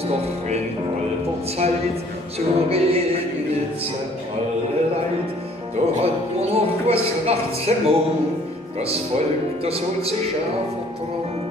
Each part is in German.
gab's doch in alter Zeit zu reden jetzt alle Leid. Da hat man noch was nachts im Mond, das Volk, das holt sich ja vertrauen.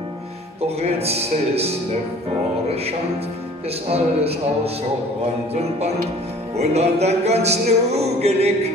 Doch jetzt ist ne wahre Schand, ist alles außer Rand und Band. Und an den ganzen Ugelig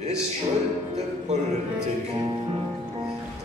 ist schuld der Politik.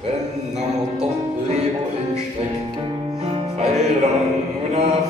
Trennen wir doch lieber im Strick, Pfeilern und Feitig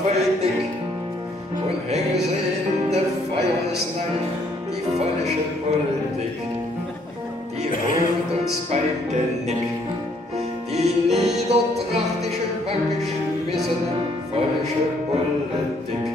weggeschmissene falsche Politik.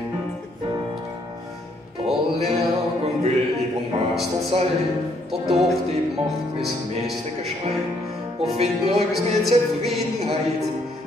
Der Lehrgang will über Master sein, dadurch die Macht ist meiste Geschrei. Wir finden nirgends mehr Zufriedenheit,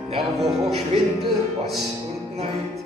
Nerven, Schwindel, Hass und Neid.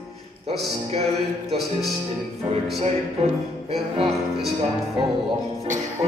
Das Geld, das ist in Volk sei Gott, wer macht es dann verlacht, verspott.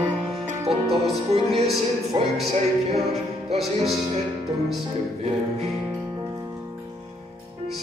Dort das Gutes in Volk sei Kirch, das ist ein dummes Gewirch.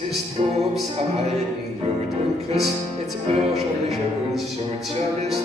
Es ist Gobs am Heiden, Jud und Christ, jetzt Bürgerliche und Sozialist,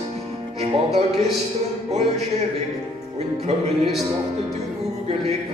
Spartakist und Bolschewik und Kommunist auch der Ugelig.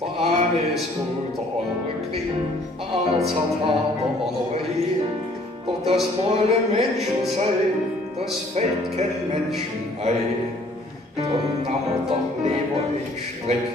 Der eine ist gut, der andere Krieg, Arzt hat hart, der andere hier. Doch das wollen Menschen sein, das fällt kein Menschen ein. Drum wir doch lieber den Strick,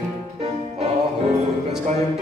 da holt uns beim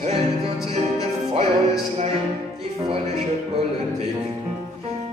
Hält uns in der Feuerslein die falsche Politik.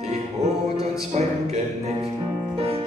Die holt uns beim Genick,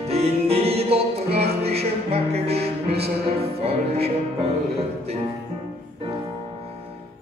die niedertrachtige, weggeschmissene falsche Politik.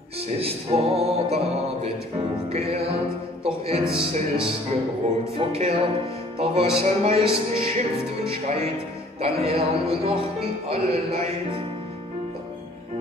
Es ist wahr, David hochgeehrt, doch jetzt ist gerot verkehrt. Da was am meisten schimpft und schreit, dann er und achten alle Leid.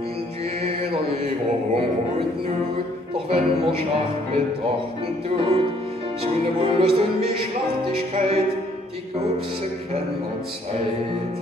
Und jeder über und Not, doch wenn man Schlacht betrachten tut, so eine Wollust und wie Schlachtigkeit, die große Kennerzeit.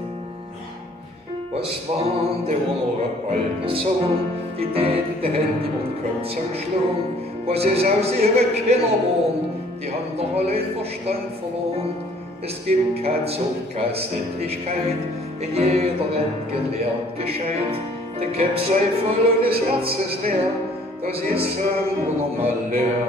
Was waren der unsere alten Sohn, die denen die Hände und Köpfe geschlagen? Was ist aus ihren Kindern geworden? Die haben doch alle den Verstand verloren. Es gibt keine Zucht, keine Sittlichkeit, in jeder Welt gelehrt gescheit. Der Käpp sei voll und das Herz ist leer, das ist so normal leer.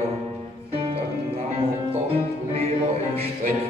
Dann haben wir doch lieber im Strick,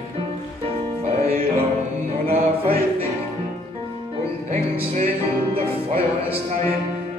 Pfeilern und Feitig und sie in der Feuersnei,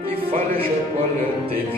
die falsche Politik,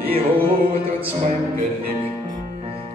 die holt uns beim Genick,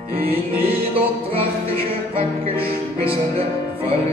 die niedertrachtige, weggeschmissene, falsche